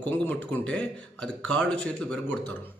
కొంగు ముట్టుకుంటే అది కాళ్ళు చేతులు విరగొడతారు.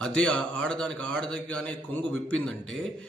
అదే ఆడదానికి ఆడదగానే కొంగు విప్పిందంటే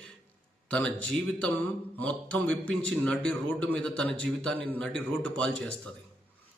తన జీవితం మొత్తం విప్పించి నడి రోడ్డు మీద తన జీవితాన్ని నడి రోడ్డు పాలు చేస్తుంది.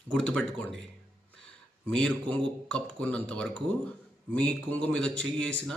గుర్తుపెట్టుకోండి మీరు కొంగు కప్పుకున్నంత వరకు మీ కొంగు మీద చెయ్యేసిన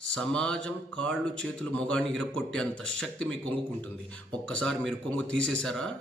సమాజం కాళ్ళు చేతులు మొగాన్ని ఇరక్కొట్టేంత శక్తి మీ కొంగుకుంటుంది ఒక్కసారి మీరు కొంగు తీసేశారా?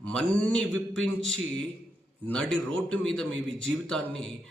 మన్ని విప్పించి నడి రోడ్డు మీద మీ జీవితాన్ని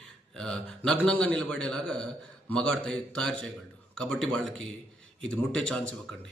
నగ్నంగా నిలబడేలాగా మగాడు తయ- తయారు చేయగలడు. కాబట్టి వాళ్ళకి ఇది ముట్టే ఛాన్స్ ఇవ్వకండి.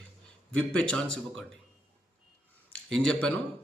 విప్పే ఛాన్స్ ఇవ్వకండి. ఏం చెప్పాను?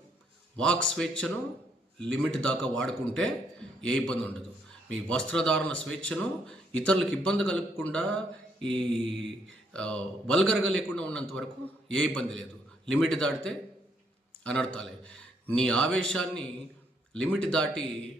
వాక్ స్వేచ్ఛను లిమిట్ దాకా వాడుకుంటే ఏ ఇబ్బంది ఉండదు. మీ వస్త్రధారణ స్వేచ్ఛను ఇతరులకు ఇబ్బంది కలగకుండా ఈ వల్గరగా వల్గర్గా లేకుండా ఉన్నంత వరకు ఏ ఇబ్బంది లేదు. లిమిట్ దాటితే అనర్థాలే. నీ ఆవేశాన్ని లిమిట్ దాటి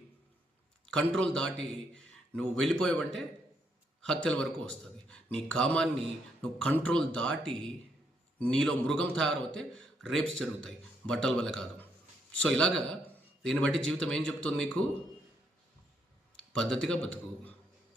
కంట్రోల్ దాటి నువ్వు వెళ్ళిపోయావంటే హత్యల వరకు వస్తుంది. నీ కామాన్ని నువ్వు కంట్రోల్ దాటి నీలో మృగం తయారవుతే రేప్స్ జరుగుతాయి. బట్టల వల్ల కాదు. సో ఇలాగా దీన్ని బట్టి జీవితం ఏం చెప్తుంది నీకు? పద్ధతిగా బతుకు.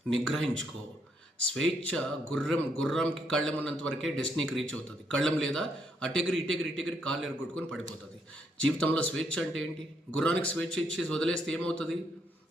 నిగ్రహించుకో. స్వేచ్ఛ గుర్రం గుర్రంకి కళ్ళెం ఉన్నంత వరకే డెస్టినీకి రీచ్ అవుతుంది. కళ్ళెం లేదా అటెగిరి ఇటెగిరి ఇటెగిరి కాళ్ళు ఎరగొట్టుకొని పడిపోతుంది. జీవితంలో స్వేచ్ఛ అంటే ఏంటి? గుర్రానికి స్వేచ్ఛ ఇచ్చేసి వదిలేస్తే ఏమవుతుంది?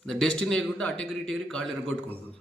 డెస్టినీ ఎగుంటే అటెగిరి ఇటెగిరి కాళ్ళు ఎరగొట్టుకుంటుంది.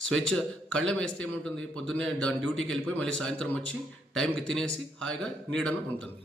స్వేచ్ఛ కళ్ళెం వేస్తే ఏముంటుంది? పొద్దున్నే దాని డ్యూటీకి వెళ్ళిపోయి మళ్ళీ సాయంత్రం వచ్చి టైంకి తినేసి హాయిగా నీడను ఉంటుంది.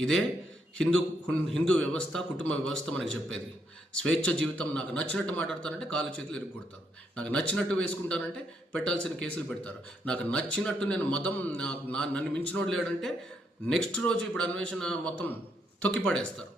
ఇదే హిందూ హిందూ వ్యవస్థ కుటుంబ వ్యవస్థ మనకు చెప్పేది. స్వేచ్ఛ జీవితం నాకు నచ్చినట్టు మాట్లాడతానంటే కాలు చేతులు ఇరుక్కొడతారు నాకు నచ్చినట్టు వేసుకుంటానంటే పెట్టాల్సిన కేసులు పెడతారు. నాకు నచ్చినట్టు నేను మతం నాకు నా నన్ను మించినోడు లేడంటే నెక్స్ట్ రోజు ఇప్పుడు అన్వేషణ మొత్తం తొక్కిపడేస్తారు.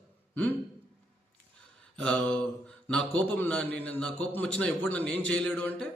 నా కోపం నా నేను నా కోపం వచ్చినా ఎప్పుడు నన్ను ఏం చేయలేడు అంటే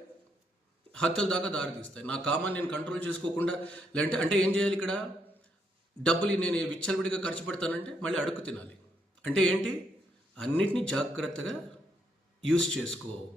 హత్యల దాకా దారితీస్తాయి నా కామాన్ని నేను కంట్రోల్ చేసుకోకుండా లేదంటే అంటే ఏం చేయాలి ఇక్కడ? డబ్బులు నేను విచ్చలవిడిగా ఖర్చు పెడతానంటే మళ్ళీ అడుగు తినాలి. అంటే ఏంటి? అన్నిటినీ జాగ్రత్తగా యూస్ చేసుకో.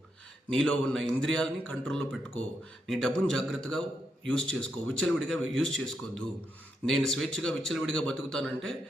నీలో ఉన్న ఇంద్రియాలని కంట్రోల్లో పెట్టుకో. నీ డబ్బును జాగ్రత్తగా యూస్ చేసుకో. విచ్చలవిడిగా యూస్ చేసుకోవద్దు నేను స్వేచ్ఛగా విచ్చలవిడిగా బతుకుతానంటే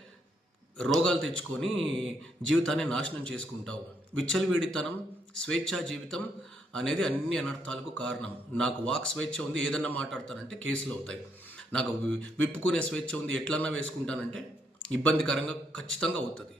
రోగాలు తెచ్చుకొని జీవితాన్ని నాశనం చేసుకుంటావు. విచ్చలవిడితనం స్వేచ్ఛా జీవితం అనేది అన్ని అనర్థాలకు కారణం. నాకు వాక్ స్వేచ్ఛ ఉంది ఏదన్నా మాట్లాడతానంటే కేసులు అవుతాయి. నాకు వి- విప్పుకునే స్వేచ్ఛ ఉంది ఎట్లన్నా వేసుకుంటానంటే ఇబ్బందికరంగా ఖచ్చితంగా అవుతుంది.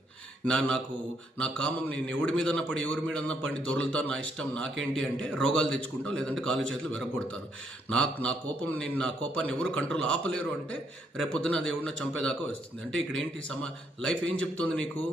నా నాకు నా కామం నేను ఎవడి మీదన్నా పడి ఎవరి మీదన్నా పడి దొరలుతా నా ఇష్టం నాకేంటి అంటే రోగాలు తెచ్చుకుంటావు లేదంటే కాలు చేతులు వెరగొడతారు. నాకు నా కోపం నేను నా కోపాన్ని ఎవరు కంట్రోల్ ఆపలేరు అంటే రేపొద్దున అది ఎవరిన చంపేదాకా వస్తుంది. అంటే ఇక్కడ ఏంటి సమా లైఫ్ ఏం చెప్తుంది నీకు?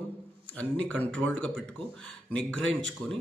అన్నీ కంట్రోల్డ్గా పెట్టుకో నిగ్రహించుకొని